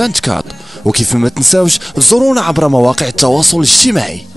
24 وكيف ما تنساوش زورونا عبر مواقع التواصل الاجتماعي.